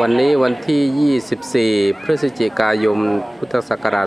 วันนี้วันที่ 24 พฤศจิกายน พุทธศักราช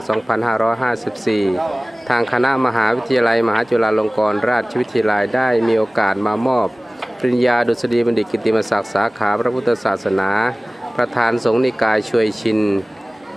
2554 ทางคณะมหาวิทยาลัย มหาจุฬาลงกรณราชวิทยาลัยได้มีโอกาสมามอบ ปริญญาดุษฎีบัณฑิตกิติมศักดิ์สาขาพระพุทธศาสนา ประธานสงฆ์นิกายช่วยชิน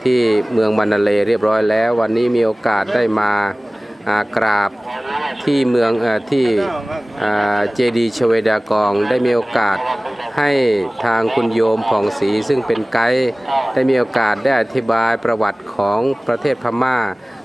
ที่เมืองมันเลเรียบร้อยแล้ว วันนี้มีโอกาสได้มากราบ ที่เมืองอที่เจดีชเวดากองได้มีโอกาสให้ทางคุณโยมผ่องศรีซึ่งเป็นไกด์ได้มีโอกาสได้อธิบายประวัติของประเทศพม่า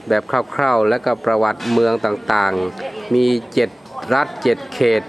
แบบคร่าวๆ และก็ประวัติเมืองต่างๆ มีเจ็ดรัฐเจ็ดเขต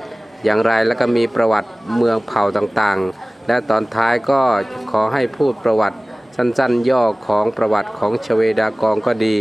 อย่างไรแล้วก็มีประวัติเมืองเผ่าต่างๆ และตอนท้ายก็ขอให้พูดประวัติสั้นๆ ย่อของประวัติของชเวดากองก็ดี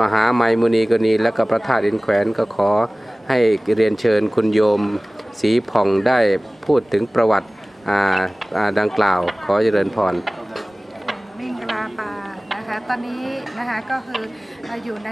มหาไมมุนีกรณีและก็พระธาตุอินแขวนก็ขอให้เรียนเชิญคุณโยมสีผ่องได้พูดถึงประวัติดังกล่าวขอเจริญพร นะคะตอนนี้นะคะก็คืออยู่ใน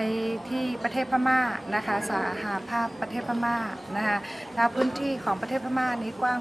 ที่ประเทศพม่านะคะสาหาภาพประเทศพม่านะคะแล้วพื้นที่ของประเทศพม่านี้กว้าง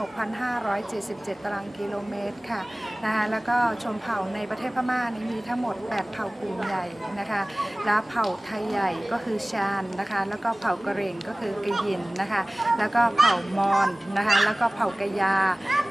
676,577 ตารางกิโลเมตรค่ะนะคะแล้วก็ชนเผ่าในประเทศพม่านี้มีทั้งหมด 8 เผ่ากลุ่มใหญ่นะคะแล้วเผ่าไทยใหญ่ก็คือชาญนะคะแล้วก็เผ่ากะเหร่งก็คือกะยินนะคะแล้วก็เผ่ามอญนะคะแล้วก็เผ่ากะยา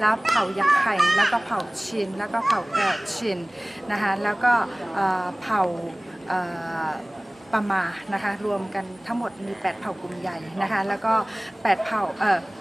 แล้วเผายักษ์ไข่แล้วก็เผาชินแล้วก็เผาแกะชินนะคะแล้วก็เผาเอ่อปะมานะคะรวมกันทั้งหมดมี 8 เผ่ากลุ่มใหญ่นะคะแล้วก็ 8 เผ่า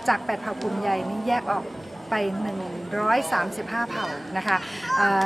จาก 8 เผ่ากลุ่มใหญ่นี้แยกออกไป 135 เผ่านะคะ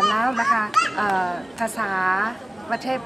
แล้วนะคะภาษาประเทศ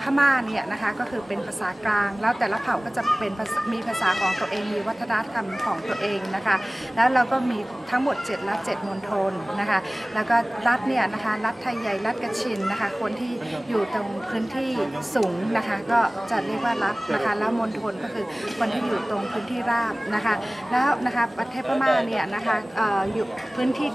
พม่าเนี่ยนะคะก็คือเป็นภาษากลาง แล้วแต่ละเผ่าก็จะเป็นมีภาษาของตัวเองมีวัฒนธรรมของตัวเองนะคะ แล้วเราก็มีทั้งหมด7รัฐ7มณฑลนะคะ แล้วก็รัฐเนี่ยนะคะรัฐไทยใหญ่รัฐกระชินนะคะ คนที่อยู่ตรงพื้นที่สูงนะคะ ก็จะเรียกว่ารัฐนะคะแล้วมณฑลก็คือคนที่อยู่ตรงพื้นที่ราบนะคะ แล้วนะคะประเทศพม่าเนี่ยนะคะออยู่พื้นที่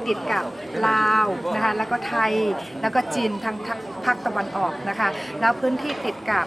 ติดกับลาวนะคะแล้วก็ไทยแล้วก็จีนทางภาคตะวันออกนะคะแล้วพื้นที่ติดกับ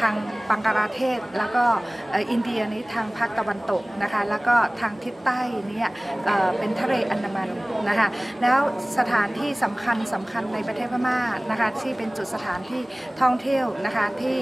ทางบังกลาเทศ แล้วก็อินเดียนี้ทางภาคตะวันตกนะคะ แล้วก็ทางทิศใต้นี่เป็นทะเลอันดามันนะคะแล้วสถานที่สำคัญสำคัญในประเทศพม่านะคะที่เป็นจุดสถานที่ท่องเที่ยวนะคะที่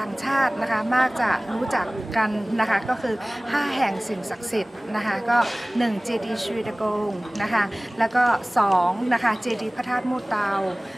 ต่างชาตินะคะมากจะรู้จักกันนะคะก็คือ 5 แห่งสิ่งศักดิ์สิทธิ์ นะคะก็1เจดีย์ชวีดากงนะคะแล้วก็2นะคะเจดีย์พระธาตุมูเตา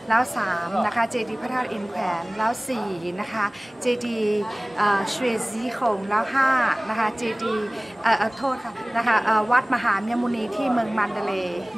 แล้ว3นะคะเจดีย์พระธาตุอินแขวนแล้ว4นะคะเจดีย์เชเวซีคงแล้ว5นะคะเจดีย์เอ่อโทษค่ะนะคะวัดมหามยมุนีที่เมืองมันเดเล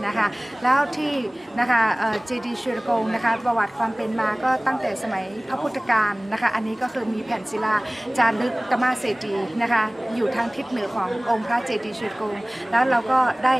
นะคะแล้วที่นะคะเจดีย์ชวีดากงนะคะประวัติความเป็นมาก็ตั้งแต่สมัยพระพุทธการนะคะอันนี้ก็คือมีแผ่นศิลาจารึกตมาเศรษฐีนะคะอยู่ทางทิศเหนือขององค์พระเจดีย์วีดากง แล้วเราก็ได้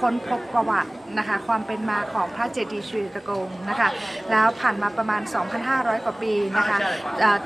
ค้นพบประวัติ นะคะความเป็นมาของพระเจดีย์ชวีดากงนะคะแล้วผ่านมาประมาณ 2,500 กว่าปีนะคะ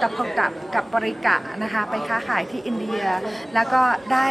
ตะพงกับกับปริกะนะคะไปค้าขายที่อินเดีย แล้วก็ได้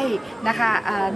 นะคะ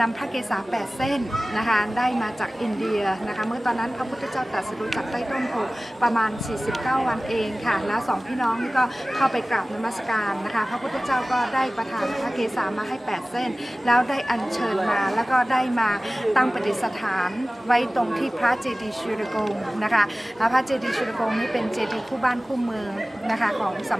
นำพระเกศาแปดเส้นนะคะได้มาจากอินเดียนะคะเมื่อตอนนั้นพระพุทธเจ้าตรัสรู้จากใต้ต้นโพประมาณ 49 วันเองค่ะแล้วสองพี่น้องก็เข้าไปกราบนมัสการนะคะพระพุทธเจ้าก็ได้ประทานพระเกศามาให้ 8 เส้น แล้วได้อัญเชิญมาแล้วก็ได้มาตั้งประดิษฐานไว้ตรงที่พระเจดีย์ชูรกงนะคะแล้วพระเจดีย์ชูรกงนี่เป็นเจดีย์คู่บ้านคู่เมืองนะคะของส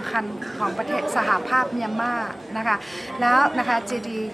ำคัญของประเทศสหภาพเมียนมานะคะแล้วนะคะเจดีย์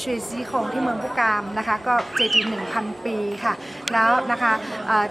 ชวีซีคงที่เมืองพุกามนะคะก็เจดีย์1,000ปีค่ะแล้วนะคะ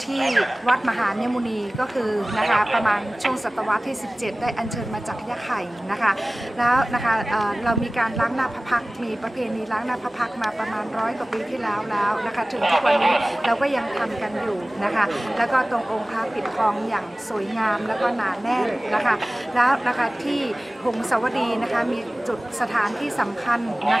ที่วัดมหาเนมุนีก็คือนะคะประมาณช่วงศตวรรษที่ 17 ได้อัญเชิญมาจากยะไข่นะคะ แล้วนะคะเเรามีการล้างหน้าพระพักมีประเพณีล้างหน้าพระพักมาประมาณร้อยกว่าปีที่แล้วแล้วนะคะถึงทุกวันนี้เราก็ยังทำกันอยู่นะคะ แล้วก็ตรงองค์พระปิดทองอย่างสวยงามแล้วก็หนาแน่นนะคะ แล้วนะคะที่หงสาวดีนะคะมีจุดสถานที่สำคัญนะ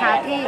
คะที่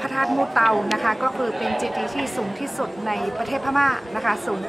พระธาตุมูเตานะคะ ก็คือเป็นเจดีย์ที่สูงที่สุดในประเทศพม่านะคะสูง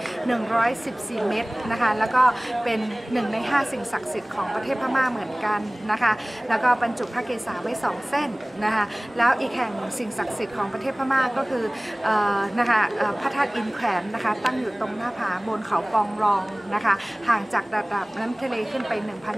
114 เมตรนะคะแล้วก็เป็นหนึ่งใน 5 สิ่งศักดิ์สิทธิ์ของประเทศพม่าเหมือนกันนะคะ แล้วก็บรรจุพระเกศาไว้สองเส้นนะคะแล้วอีกแห่งสิ่งศักดิ์สิทธิ์ของประเทศพม่าก็คือออนะคะพระธาตุอินแขวนนะคะ ตั้งอยู่ตรงหน้าผาบนเขาปองรองนะคะ ห่างจากระดับน้ำทะเลขึ้นไป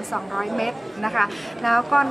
1,200 เมตรนะคะ แล้วก้อน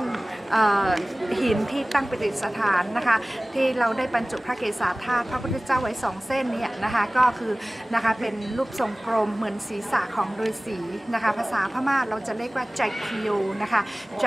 หินที่ตั้งประดิษฐานนะคะ ที่เราได้บรรจุพระเกศาธาตุพระพุทธเจ้าไว้สองเส้นเนี่ยนะคะก็คือนะคะเป็นรูปทรงกลมเหมือนศีรษะของฤาษีนะคะ ภาษาพม่าเราจะเรียกว่าใจคิโยนะคะใจ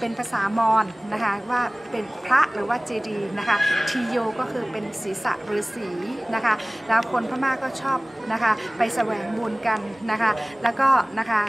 เป็นภาษามอญนะคะว่าเป็นพระหรือว่าเจดีย์นะคะทีโยก็คือเป็นศีรษะฤาษีนะคะ แล้วคนพม่าก็ชอบนะคะไปแสวงบุญกันนะคะ แล้วก็นะคะ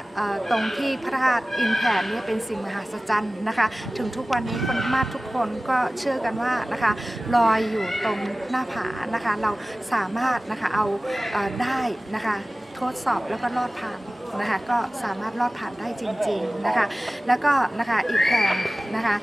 ตรงที่พระธาตุอินแผนนี่เป็นสิ่งมหัศจรรย์นะคะ ถึงทุกวันนี้คนพม่าทุกคนก็เชื่อกันว่านะคะลอยอยู่ตรงหน้าผานะคะ เราสามารถนะคะเอาเออได้นะคะทดสอบแล้วก็ลอดผ่านนะคะก็สามารถลอดผ่านได้จริงๆนะคะ แล้วก็นะคะอีกแห่งนะคะ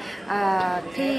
ที่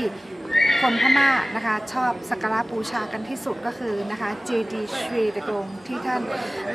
คนพม่านะคะชอบสักการะบูชากันที่สุดก็คือนะคะเจดีย์ชรีตะกงที่ท่าน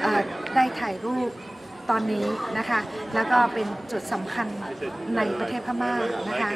เอ่อได้ถ่ายรูปตอนนี้นะคะ แล้วก็เป็นจุดสำคัญในประเทศพม่านะคะ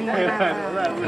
นี่ค่ะ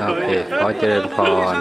โอเคขอเจริญพร